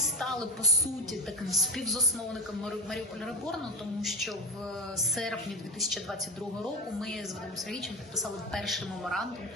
стали по суті таким співзасновником Марі- Маріуполя Реборну, тому що в серпні 2022 року ми з Вадимом Сергійовичем підписали перший меморандум,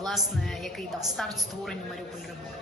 власне, який дав старт створенню Маріуполь Реборну.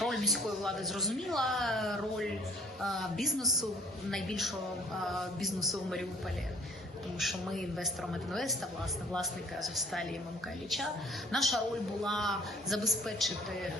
Роль міської влади зрозуміла, роль бізнесу, найбільшого бізнесу в Маріуполі. Тому що ми інвестор Медінвеста, власне, власника Азовсталі і ММК Ілліча. Наша роль була забезпечити е,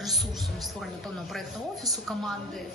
ресурсом створення певного проєктного офісу команди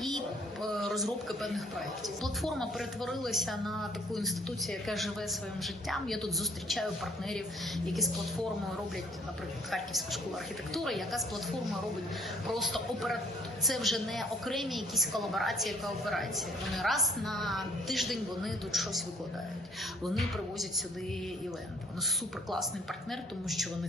і е, розробки певних проєктів. Платформа перетворилася на таку інституцію, яка живе своїм життям. Я тут зустрічаю партнерів, які з платформою роблять, наприклад, Харківська школа архітектури, яка з платформою робить просто опера... Це вже не окремі якісь колаборації, кооперації. Вони раз на тиждень вони тут щось викладають. Вони привозять сюди івент. Вони супер класний партнер, тому що вони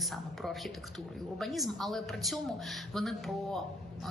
саме про архітектуру і урбанізм, але при цьому вони про. е,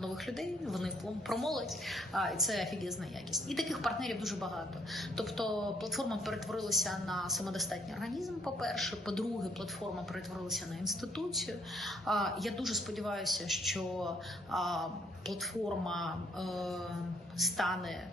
Нових людей, вони про молодь, а і це офігезна якість. І таких партнерів дуже багато. Тобто платформа перетворилася на самодостатній організм. По-перше, по-друге, платформа перетворилася на інституцію. А, Я дуже сподіваюся, що а, платформа е, стане.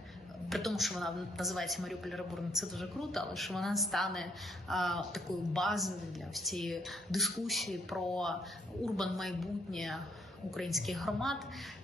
При тому, що вона називається Маріуполь Реборн, це дуже круто, але що вона стане а, такою базою для всієї дискусії про урбан майбутнє українських громад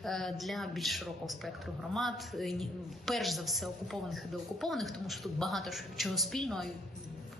е, для більш широкого спектру громад, е, перш за все окупованих і деокупованих, тому що тут багато чого спільного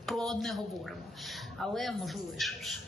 про одне говоримо, але можливо і ширше.